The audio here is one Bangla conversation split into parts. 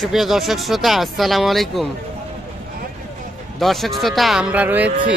সুপ্রিয় দর্শক শ্রোতা, আসসালামু আলাইকুম। দর্শক শ্রোতা, আমরা রয়েছি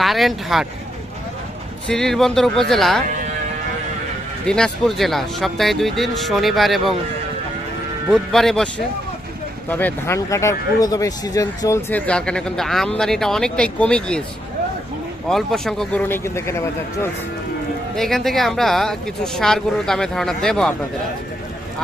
কারেন্ট হাট শ্রীবন্দর উপজেলা, দিনাজপুর জেলা। সপ্তাহে দুই দিন, শনিবার এবং বুধবারে বসে। তবে ধান কাটার পুরোদমে সিজন চলছে, যার কারণে কিন্তু আমদানিটা অনেকটাই কমে গিয়েছে। অল্প সংখ্যক গরু নিয়ে কিন্তু কেনা বেচা চলছে। এখান থেকে আমরা কিছু সার গরুর দামে ধারণা দেবো আপনাদের।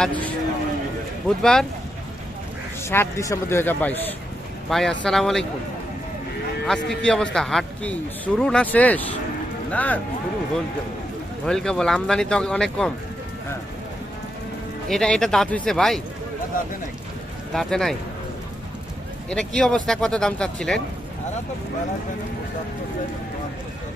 আজ বুধবার সাত ডিসেম্বর দুই হাজার বাইশ। ভাই আসসালামু আলাইকুম। আজকে কি অবস্থা? হাট কি শুরু না শেষ? না শুরু হল কেবল। আমদানি তো অনেক কম। হ্যাঁ। এটা এটা দাঁত হয়েছে ভাই? দাঁতে নাই। এটা কি অবস্থা? কত দাম চাচ্ছিলেন?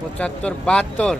পঁচাত্তর বাহাত্তর।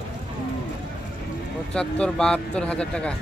পঁচাত্তর বাহাত্তর হাজার টাকা।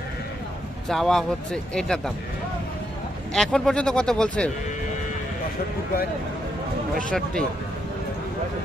চাওয়া হচ্ছে এটা দাম। এখন পর্যন্ত কত বলছে? পঁয়ষট্টি।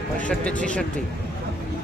পঁয়ষট্টি ছেষট্টি।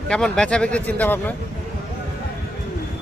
কেমন বেচা বিক্রি চিন্তা ভাবনা?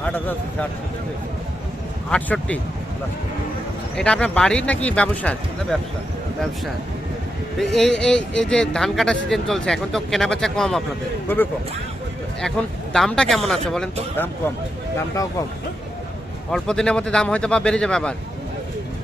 আট হাজার আটষট্টি। এটা আপনার বাড়ির নাকি ব্যবসার? ব্যবসা। ব্যবসা। এই এই এই যে ধান কাটা সিজন চলছে এখন তো কেনা বেচা কম আপনাদের। খুবই কম। এখন দামটা কেমন আছে বলেন তো? দাম কম। দামটাও কম। অল্প দিনের মধ্যে দাম হয়তো বা বেড়ে যাবে আবার।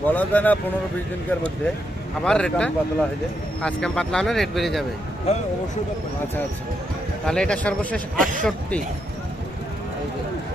বলা যায় না পনেরো বিশ দিনকার মধ্যে আবার রেটটা পাতলা হয়ে যায়। আজকে পাতলা হলে রেট বেড়ে যাবে? হ্যাঁ অবশ্যই আচ্ছা আচ্ছা। তাহলে এটা সর্বশেষ আটষট্টি।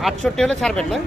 আটষট্টি হলে ছাড়বেন না?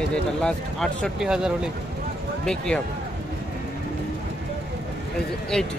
এই যে এটা লাস্ট আটষট্টি হাজার হলে বিক্রি হবে। এই যে এইটি।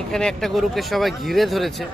এখানে একটা গরুকে সবাই ঘিরে ধরেছে।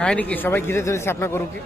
কাহিনী কি? সবাই ঘিরে ধরেছে আপনার গরুকে?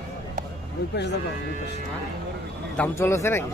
দাম চলেছে নাকি?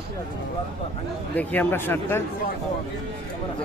দেখি আমরা শার্টটা।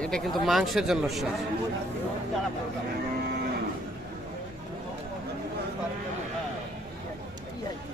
এটা কিন্তু মাংসের জন্য শার্ট।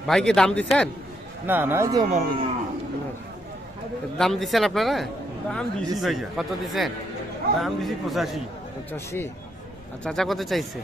ভাই কি দাম দিছেন? না না এই যে দাম দিছেন আপনারা? দাম দিছি ভাইয়া। কত দিছেন? দাম দিছি পঁচাশি। পঁচাশি? আর চাচা কত চাইছে?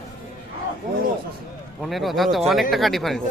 পনেরো। তাহলে অনেক টাকা ডিফারেন্স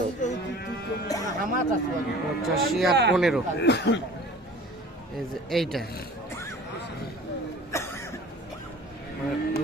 পঁচাশি আর পনেরো। এই যে এইটা।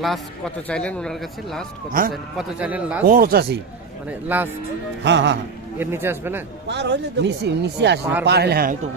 লাস্ট কত চাইলেন ওনার কাছে? লাস্ট কত হ্যাঁ? চাইলেন? কত চাইলেন লাস্ট পঁচাশি মানে লাস্ট হ্যাঁ হ্যাঁ এর নিচে আসবে না? নিচে নিচে আসে পার পার হলে- হলে হ্যাঁ তো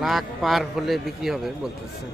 লাখ পার হলে বিক্রি হবে বলতেছে।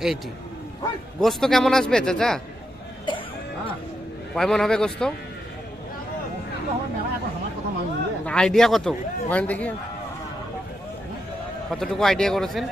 এইটি। গোস্ত কেমন আসবে চাচা? কয় মন হবে গোস্ত? আইডিয়া কত? ওখান দেখি কতটুকু আইডিয়া করেছেন?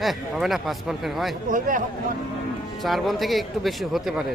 হ্যাঁ হবে না পাঁচ মন ফের হয়। চার মন থেকে একটু বেশি হতে পারে।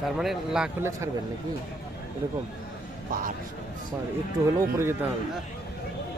তার মানে লাখ হলে ছাড়বেন নাকি? এরকম। পার একটু হলেও উপরে যেতে হবে।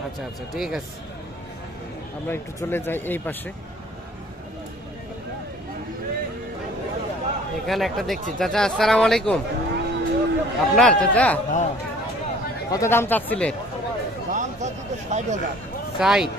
আচ্ছা আচ্ছা ঠিক আছে। আমরা একটু চলে যাই এই পাশে। এখানে একটা দেখছি। চাচা আসসালামু আলাইকুম। আপনার চাচা? হ্যাঁ। কত দাম চাচ্ছিলেন? ষাট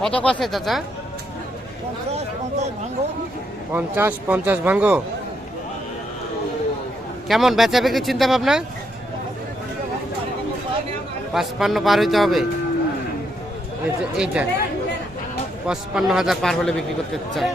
কত কষে চাচা? পঞ্চাশ পঞ্চাশ ভাঙ্গো কেমন বেচা বিক্রি চিন্তা ভাবনা? পাঁচপান্ন পার হইতে হবে? এইটা। পঁচপান্ন হাজার পার হলে বিক্রি করতে চাই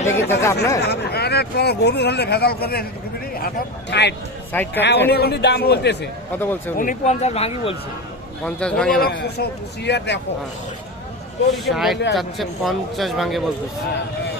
এটা কি চাচা আপনার? গরু ধরলে ভেজাল করে সাইড হ্যাঁ দাম বলতেছে। কত বলছে উনি? পঞ্চাশ ভাঙি বলছে। পঞ্চাশ ভাঙে ষাট চাচ্ছে পঞ্চাশ ভাঙে বলতেছে। এই যে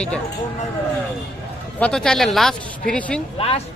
এইটা। কত চাইলেন? লাস্ট ফিনিশিং লাস্ট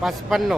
পাঁচপান্ন।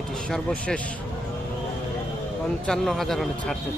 এটি সর্বশেষ। পঞ্চান্ন হাজার হলে ছাড়তে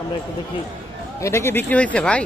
আমরা একটু দেখি। এটা কি বিক্রি হয়েছে ভাই?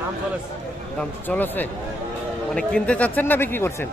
দাম চলেছে। দাম চলেছে। মানে কিনতে চাচ্ছেন না বিক্রি করছেন?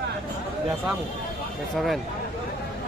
বেচাবেন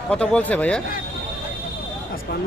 কত বলছে ভাইয়া? পাঁচপান্ন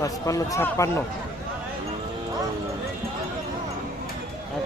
পাঁচপান্ন ছাপ্পান্ন।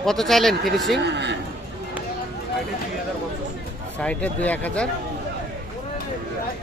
কত চাইলেন ফিনিশিং সাইডে দু এক হাজার।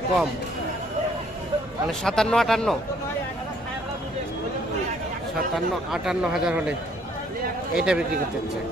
কম। মানে সাতান্ন আটান্ন। সাতান্ন আটান্ন হাজার হলে এটা বিক্রি করতে চাই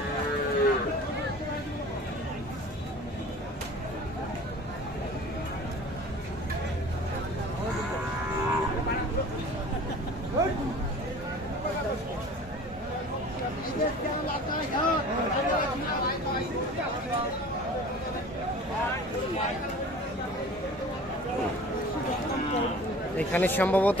এখানে সম্ভবত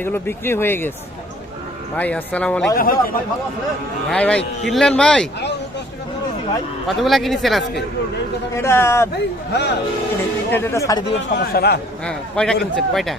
এগুলো বিক্রি হয়ে গেছে। ভাই আসসালাম আলাইকুম। ভাই ভাই কিনলেন ভাই? কতগুলা কিনেছেন আজকে? এটা এটা ছাড়ি দিয়ে সমস্যা না। হ্যাঁ কয়টা কিনছেন? কয়টা?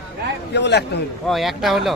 কেবল একটা হইল ও একটা হলো।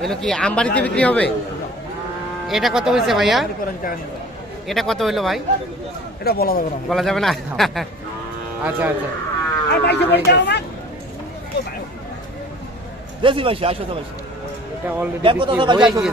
এগুলো কি আমবাড়িতে বিক্রি হবে? এটা কত হয়েছে ভাইয়া? এটা কত হইল ভাই? এটা বলা যাবে না। বলা যাবে না? আচ্ছা আচ্ছা। দেশি ভাই আইসো ভাই এটা অলরেডি হয়ে গিয়েছে।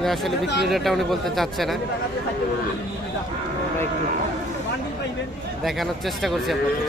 তো আসলে বিক্রি রেটটা উনি বলতে চাচ্ছে না। দেখানোর চেষ্টা করছি আপনাদের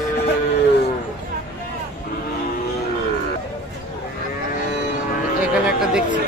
এখানে একটা দেখছি।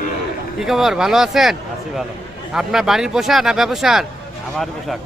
কি খবর? ভালো আছেন? আছি ভালো। আপনার বাড়ির পোষা না ব্যবসার? আমার পোশাক।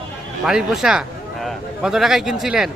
বাড়ির পোষা হ্যাঁ। কত টাকায় কিনছিলেন?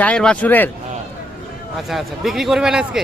গায়ের বাছুরের? হ্যাঁ। আচ্ছা আচ্ছা। বিক্রি করবেন আজকে?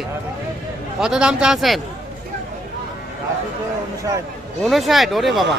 কত দাম চাচ্ছেন? উনষাট ওরে বাবা।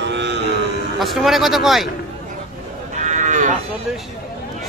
কাস্টমারে কত কয়?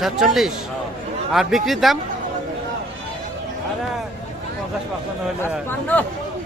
সাতচল্লিশ। আর বিক্রির দাম?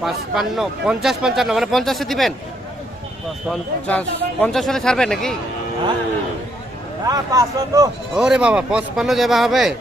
পাঁচপান্ন পঞ্চাশ পঞ্চান্ন। মানে পঞ্চাশে দিবেন? পঞ্চাশ পঞ্চাশ হলে ছাড়বেন নাকি? হ্যাঁ। ওরে বাবা পঁচপান্ন যাবা হবে।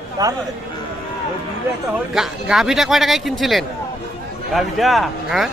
গা- গাভীটা কয় টাকায় কিনছিলেন? গাবিটা হ্যাঁ?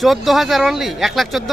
চোদ্দ হাজার। অনলি এক লাখ চোদ্দ?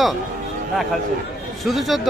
শুধু চোদ্দ?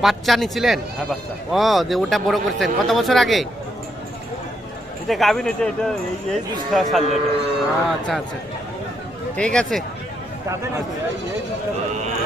বাচ্চা নিছিলেন? হ্যাঁ ও দিয়ে ওটা বড় করছেন। কত বছর আগে? আচ্ছা আচ্ছা। ঠিক আছে। ছাড়লো।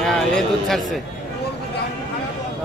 হ্যাঁ এই দুধ ছাড়ছে।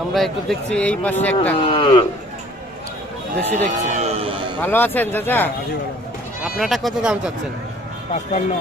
আমরা একটু দেখছি এই পাশে একটা। বেশি দেখছি। ভালো আছেন চাচা? আপনারটা কত দাম চাচ্ছেন? পাঁচপান্ন।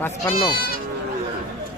পাঁচপান্ন।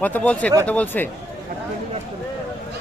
কত বলছে কত বলছে?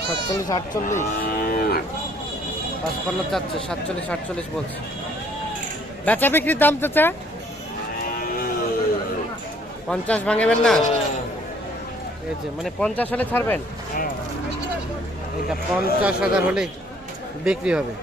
সাতচল্লিশ আটচল্লিশ। পাঁচপান্ন চাচ্ছে সাতচল্লিশ আটচল্লিশ বলছে। বেচা বিক্রির দাম চাচা? পঞ্চাশ ভাঙেবেন না? এই যে মানে পঞ্চাশ হলে ছাড়বেন? এটা পঞ্চাশ হাজার হলে বিক্রি হবে।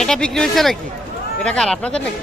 এটা বিক্রি হয়েছে নাকি? এটা কার আপনাদের নাকি?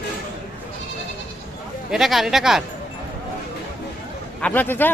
এটা কার এটা কার? আপনার চাচা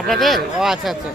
আপনাদের? ও আচ্ছা আচ্ছা।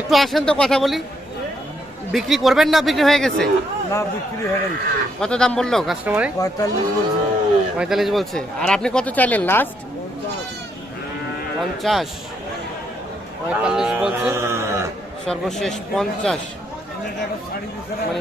একটু আসেন তো কথা বলি। বিক্রি করবেন না বিক্রি হয়ে গেছে? না বিক্রি হয়ে গেছে। কত দাম বলল কাস্টমারে পঁয়তাল্লিশ বলছে। আর আপনি কত চাইলেন লাস্ট পঞ্চাশ। পঁয়তাল্লিশ বলছে। সর্বশেষ পঞ্চাশ। মানে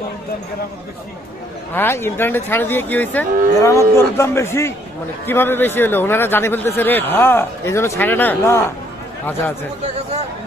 হ্যাঁ ইন্টারনেটে ছাড়ে দিয়ে কি হয়েছে? গ্রামের গরুর দাম বেশি। মানে কীভাবে বেশি হলো? ওনারা জানে ফেলতেছে রেট হ্যাঁ। এই জন্য ছাড়ে না? না। আচ্ছা আচ্ছা।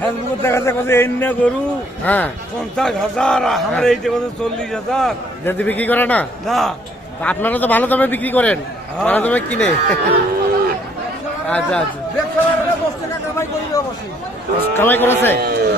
ফেসবুকে দেখা যায় কত এই না গরু। হ্যাঁ। পঞ্চাশ হাজার আর আমার এইটা কত চল্লিশ হাজার। যদি বিক্রি করে না? না। আপনারা তো ভালো দামে বিক্রি করেন। হ্যাঁ। ভালো দামে কিনে। আচ্ছা আচ্ছা। দশ টাকা কামাই করবে অবশ্যই। কামাই করেছে?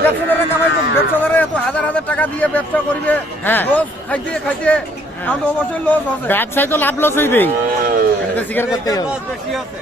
ব্যবসাদাররা কামাই করবে ব্যবসাদারে এত হাজার হাজার টাকা দিয়ে ব্যবসা করবে। হ্যাঁ। লস খাইতে খাইতে আমার অবশ্যই লস হবে ব্যবসায় তো লাভ লস হইবেই। এটা স্বীকার করতেই হবে। বেশি আচ্ছা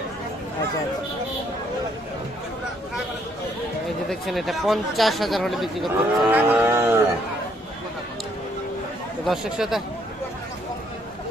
আচ্ছা। এই যে দেখছেন এটা পঞ্চাশ হাজার হলে বিক্রি করতে দর্শক শ্রোতা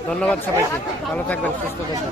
ধন্যবাদ সবাইকে। ভালো থাকবেন সুস্থ থাকবেন।